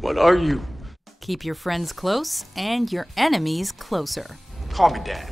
What are you? Keep your friends close and your enemies closer. Call me Dad.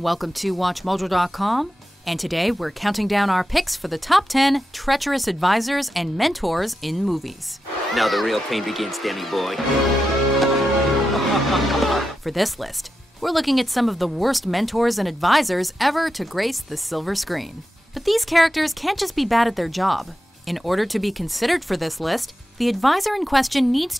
Welcome to WatchMojo.com, and today we're counting down our picks for the top 10 treacherous advisors and mentors in movies. Now the real pain begins, Danny boy. For this list, we're looking at some of the worst mentors and advisors ever to grace the silver screen. But these characters can't just be bad at their job. In order to be considered for this list, the advisor in question needs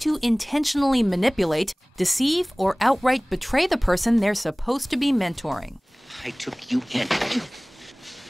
to intentionally manipulate, deceive, or outright betray the person they're supposed to be mentoring. I took you in.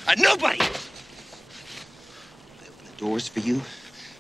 A nobody! I opened the doors for you.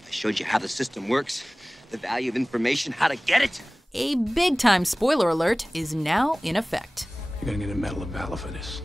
I showed you how the system works, the value of information, how to get it. A big time spoiler alert is now in effect. You're gonna get a Medal of Valor for this.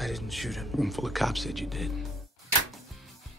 I didn't shoot him. Room full of cops said you did.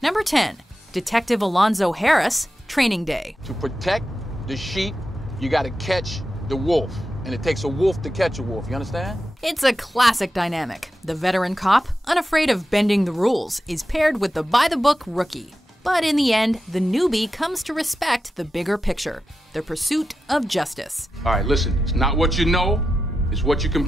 Number 10, Detective Alonzo Harris, Training Day. To protect the sheep, you gotta catch the wolf. And it takes a wolf to catch a wolf, you understand? It's a classic dynamic. The veteran cop, unafraid of bending the rules, is paired with the by the book rookie. But in the end, the newbie comes to respect the bigger picture the pursuit of justice. All right, listen, it's not what you know, it's what you can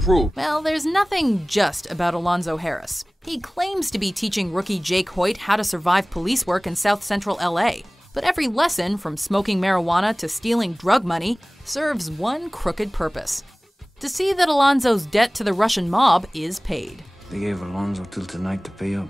prove. Well, there's nothing just about Alonzo Harris. He claims to be teaching rookie Jake Hoyt how to survive police work in South Central LA. But every lesson, from smoking marijuana to stealing drug money, serves one crooked purpose to see that Alonzo's debt to the Russian mob is paid. They gave Alonzo till tonight to pay up.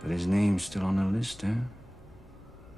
But his name's still on the list, eh?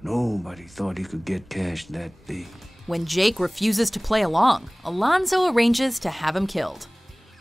Nobody thought he could get cash that big. When Jake refuses to play along, Alonzo arranges to have him killed.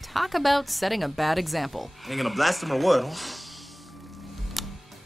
Talk about setting a bad example. Ain't gonna blast him or what?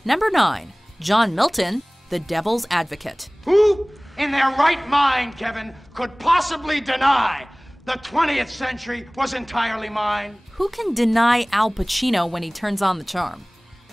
Number 9. John Milton, the Devil's Advocate. Who in their right mind, Kevin, could possibly deny the 20th century was entirely mine? Who can deny Al Pacino when he turns on the charm?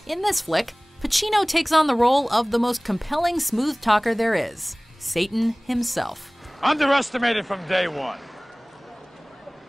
In this flick, Pacino takes on the role of the most compelling smooth talker there is Satan himself. Underestimated from day one.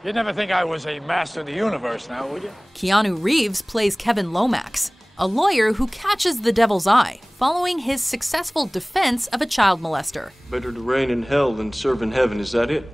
You'd never think I was a master of the universe now, would you? Keanu Reeves plays Kevin Lomax, a lawyer who catches the devil's eye following his successful defense of a child molester. Better to reign in hell than serve in heaven, is that it?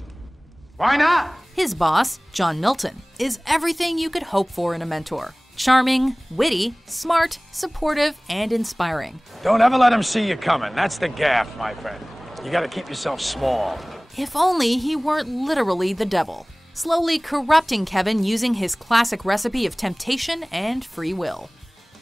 Why not? His boss, John Milton, is everything you could hope for in a mentor charming, witty, smart, supportive, and inspiring. Don't ever let him see you coming. That's the gaff, my friend. You gotta keep yourself small. If only he weren't literally the devil, slowly corrupting Kevin using his classic recipe of temptation and free will.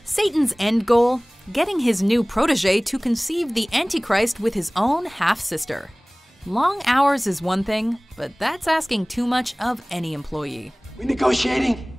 Satan's end goal? Getting his new protege to conceive the Antichrist with his own half sister. Long hours is one thing, but that's asking too much of any employee. We negotiating?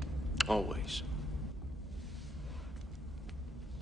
Always.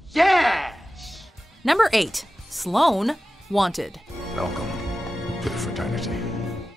Yes! Number 8. Sloan, Wanted. Welcome to the fraternity.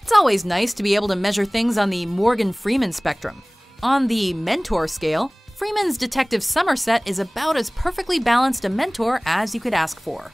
It's always nice to be able to measure things on the Morgan Freeman spectrum. On the mentor scale, Freeman's Detective Somerset is about as perfectly balanced a mentor as you could ask for.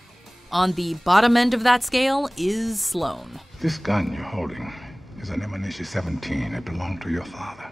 On the bottom end of that scale is Sloan. This gun you're holding is an Emonishi 17. It belonged to your father.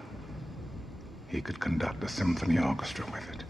He could conduct a symphony orchestra with it.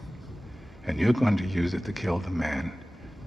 And you're going to use it to kill the man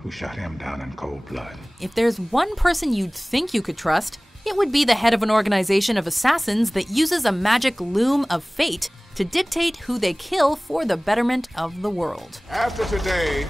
who shot him down in cold blood. If there's one person you'd think you could trust, it would be the head of an organization of assassins that uses a magic loom of fate to dictate who they kill for the betterment of the world. After today,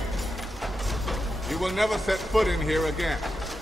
you will never set foot in here again.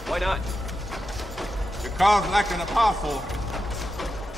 Why not? Because, like an apostle,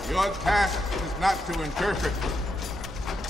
your task is not to interpret,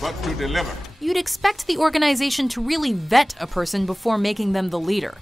but to deliver. You'd expect the organization to really vet a person before making them the leader.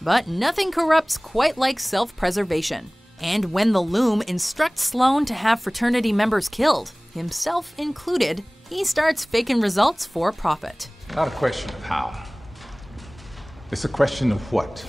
But nothing corrupts quite like self preservation. And when the Loom instructs Sloan to have fraternity members killed, himself included, he starts faking results for profit. Not a question of how. It's a question of what.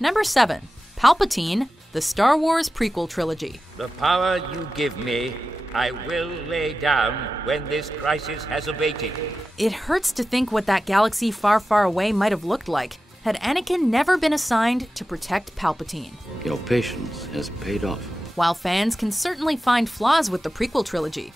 Number 7. Palpatine, the Star Wars prequel trilogy. The power you give me, I will lay down when this crisis has abated. It hurts to think what that galaxy far, far away might have looked like had Anakin never been assigned to protect Palpatine. Your patience has paid off. While fans can certainly find flaws with the prequel trilogy,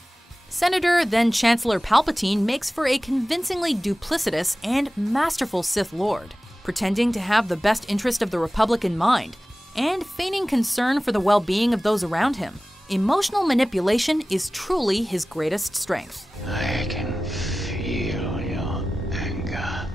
Senator, then Chancellor Palpatine makes for a convincingly duplicitous and masterful Sith Lord, pretending to have the best interest of the Republic in mind, and feigning concern for the well being of those around him. Emotional manipulation is truly his greatest strength. I can feel your anger.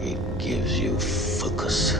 It gives you focus,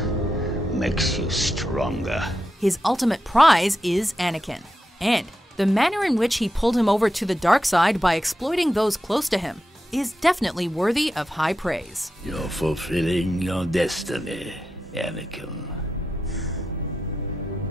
makes you stronger. His ultimate prize is Anakin. And the manner in which he pulled him over to the dark side by exploiting those close to him is definitely worthy of high praise. You're fulfilling your destiny, Anakin.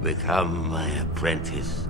Become my apprentice.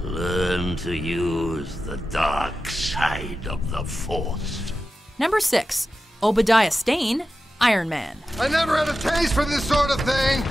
Learn to use the dark side of the Force. Number 6. Obadiah Stane, Iron Man. I never had a taste for this sort of thing,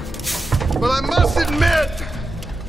but I must admit,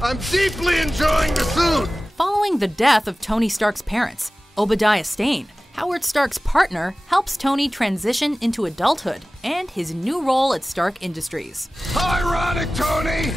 I'm deeply enjoying the suit. Following the death of Tony Stark's parents, Obadiah Stane, Howard Stark's partner, helps Tony transition into adulthood and his new role at Stark Industries. Ironic, Tony!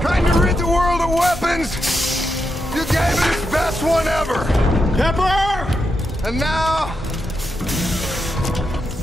Trying to rid the world of weapons, you gave it its best one ever. Pepper! And now,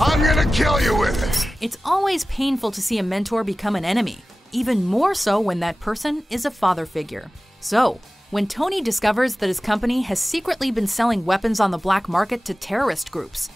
I'm gonna kill you with it. It's always painful to see a mentor become an enemy, even more so when that person is a father figure. So, when Tony discovers that his company has secretly been selling weapons on the black market to terrorist groups,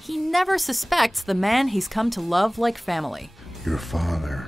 he never suspects the man he's come to love like family. Your father,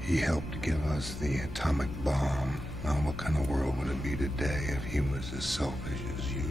he helped give us the atomic bomb. Now, what kind of world would it be today if he was as selfish as you?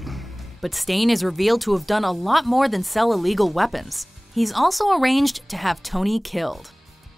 But Stane is revealed to have done a lot more than sell illegal weapons. He's also arranged to have Tony killed.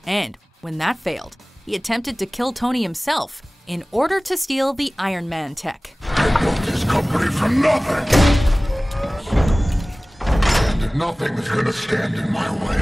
And when that failed, he attempted to kill Tony himself in order to steal the Iron Man tech. I built this company from nothing. And nothing is gonna stand in my way.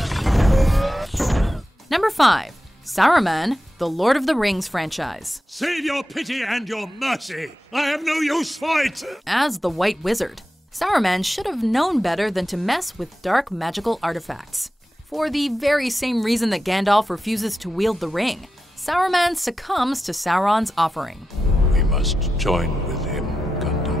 Number 5. Saruman, the Lord of the Rings franchise. Save your pity and your mercy. I have no use for it. As the White Wizard, Saruman should have known better than to mess with dark magical artifacts. For the very same reason that Gandalf refuses to wield the ring, Saruman succumbs to Sauron's offering. We must join with him, Gandalf.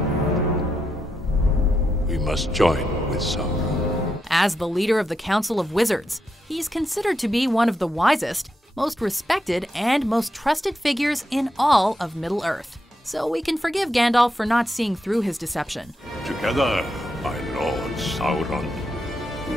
We must join with Sauron. As the leader of the Council of Wizards, he's considered to be one of the wisest, most respected, and most trusted figures in all of Middle Earth. So we can forgive Gandalf for not seeing through his deception. Together, my lord Sauron,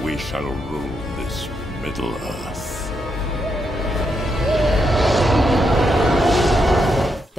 we shall rule this Middle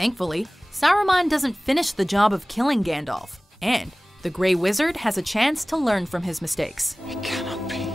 Thankfully, Saruman doesn't finish the job of killing Gandalf, and the Grey Wizard has a chance to learn from his mistakes. It cannot be.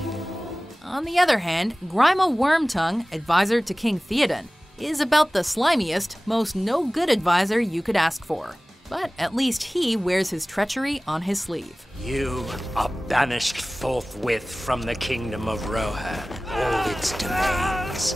On the other hand, Grima Wormtongue, advisor to King Theoden, is about the slimiest, most no good advisor you could ask for. But at least he wears his treachery on his sleeve. You are banished forthwith from the kingdom of Rohan, all its domains,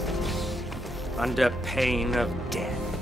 under pain of death.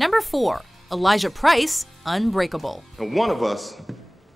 Number 4. Elijah Price, Unbreakable. And one of us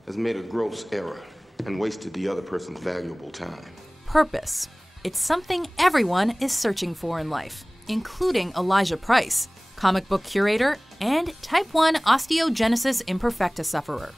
has made a gross error and wasted the other person's valuable time. Purpose. It's something everyone is searching for in life, including Elijah Price, comic book curator and type 1 osteogenesis imperfecta sufferer.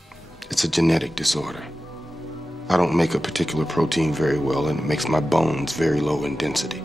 It's a genetic disorder. I don't make a particular protein very well, and it makes my bones very low in density,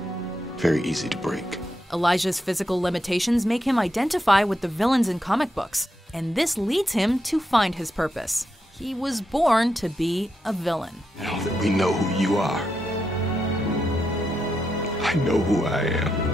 very easy to break. Elijah's physical limitations make him identify with the villains in comic books, and this leads him to find his purpose. He was born to be a villain. Now that we know who you are, I know who I am.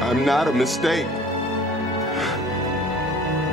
I'm not a mistake.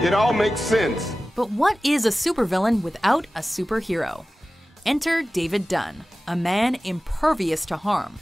It all makes sense. But what is a supervillain without a superhero? Enter David Dunn, a man impervious to harm.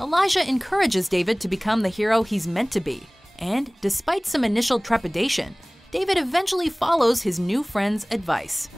Elijah encourages David to become the hero he's meant to be, and despite some initial trepidation, David eventually follows his new friend's advice.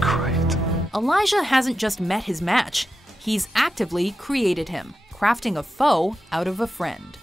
Great. Elijah hasn't just met his match, he's actively created him, crafting a foe out of a friend.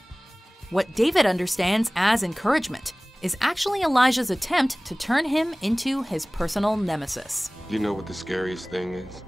What David understands as encouragement is actually Elijah's attempt to turn him into his personal nemesis. You know what the scariest thing is?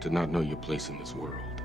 To not know your place in this world.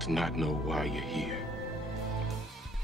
To not know why you're here.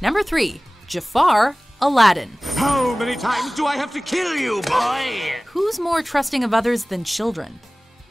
Number 3. Jafar, Aladdin. How many times do I have to kill you, boy? Who's more trusting of others than children?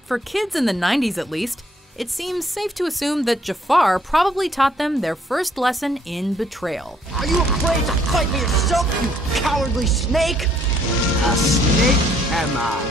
For kids in the 90s at least, it seems safe to assume that Jafar probably taught them their first lesson in betrayal. Are you afraid to fight me yourself, you cowardly snake? A snake, am I?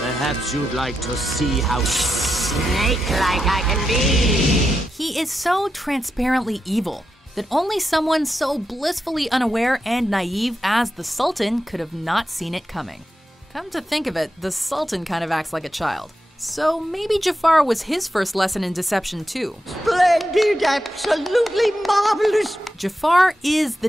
Perhaps you'd like to see how snake-like I can be. He is so transparently evil that only someone so blissfully unaware and naive as the Sultan could have not seen it coming. Come to think of it, the Sultan kind of acts like a child. So maybe Jafar was his first lesson in deception too. Splendid, absolutely marvelous. Jafar is the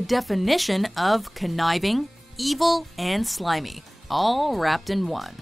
definition of conniving, evil, and slimy, all wrapped in one.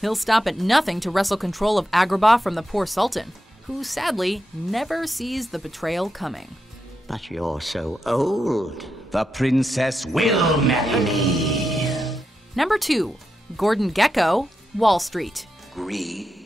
He'll stop at nothing to wrestle control of Agrabah from the poor Sultan, who sadly never sees the betrayal coming. But you're so old. The princess will marry me. Number 2. Gordon Gekko, Wall Street. Greed,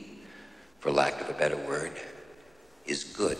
for lack of a better word, is good.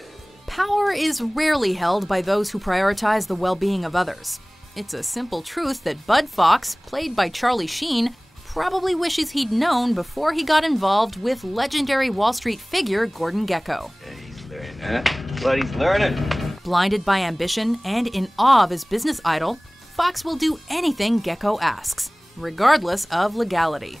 Power is rarely held by those who prioritize the well being of others. It's a simple truth that Bud Fox, played by Charlie Sheen, probably wishes he'd known before he got involved with legendary Wall Street figure Gordon Gekko. He's learning, huh? What he's learning. Blinded by ambition and in awe of his business idol, Fox will do anything Gekko asks, regardless of legality.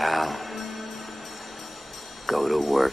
Wake-up call, pal. Go to work.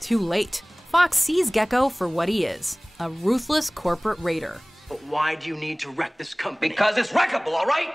Too late. Fox sees Gekko for what he is a ruthless corporate raider. But why do you need to wreck this company? Because it's wreckable, all right?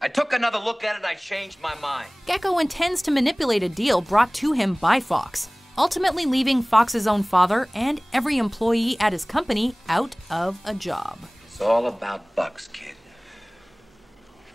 I took another look at it I changed my mind. Gekko intends to manipulate a deal brought to him by Fox, ultimately leaving Fox's own father and every employee at his company out of a job. It's all about bucks, kid.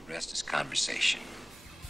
The rest is conversation.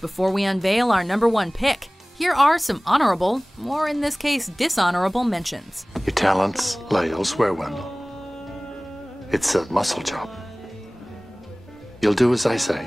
Before we unveil our number one pick, here are some honorable, or in this case, dishonorable mentions. Your talents lie elsewhere, Wendell. It's a muscle job. You'll do as I say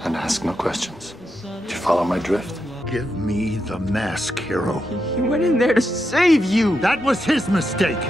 and ask no questions. Do you follow my drift? Give me the mask, hero. He went in there to save you. That was his mistake.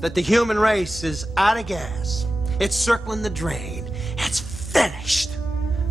That the human race is out of gas. It's circling the drain.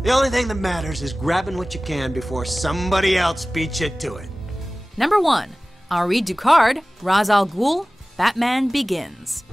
It's finished. The only thing that matters is grabbing what you can before somebody else beats you to it. Number one, Henri Ducard, Ra's al Ghul, Batman Begins.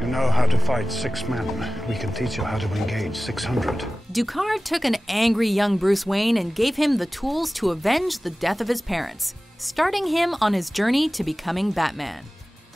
You know how to fight six men. We can teach you how to engage 600. Ducard took an angry young Bruce Wayne and gave him the tools to avenge the death of his parents, starting him on his journey to becoming Batman.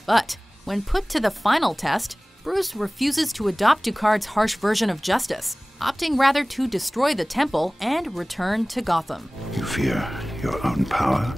But when put to the final test, Bruce refuses to adopt Ducard's harsh version of justice, opting rather to destroy the temple and return to Gotham. You fear your own power.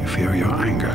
You fear your anger,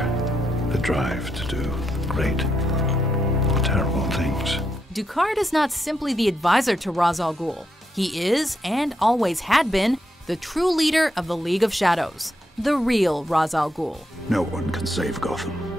the drive to do great or terrible things. Ducard is not simply the advisor to Ra's al Ghul. He is, and always had been, the true leader of the League of Shadows, the real Ra's al Ghul. No one can save Gotham.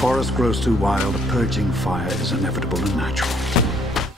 Forest grows too wild, purging fire is inevitable and natural.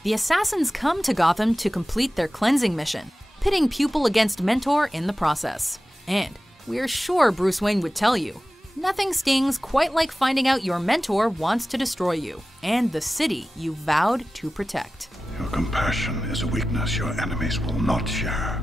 The assassins come to Gotham to complete their cleansing mission, pitting pupil against mentor in the process. And we're sure Bruce Wayne would tell you nothing stings quite like finding out your mentor wants to destroy you and the city you vowed to protect. Your compassion is a weakness your enemies will not share.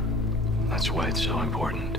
That's why it's so important.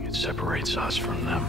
It separates us from them.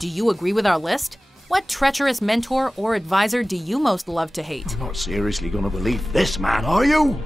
Do you agree with our list? What treacherous mentor or advisor do you most love to hate? You're not seriously gonna believe this man, are you?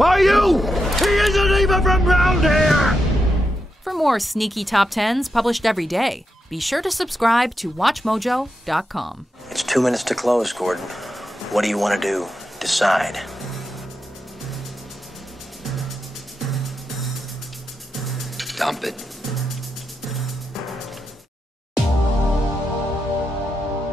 Are you? He isn't even from round here! For more sneaky top 10s published every day, be sure to subscribe to WatchMojo.com. It's two minutes to close, Gordon. What do you want to do? Decide. Dump it.